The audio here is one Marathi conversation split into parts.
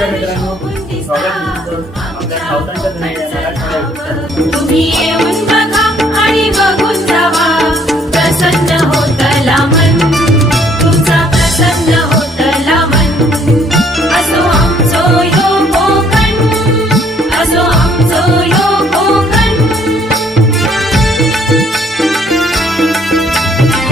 नमस्कार मित्रांनो. स्वागत आहे तुमचं. आपल्या सावतांच्या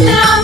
now.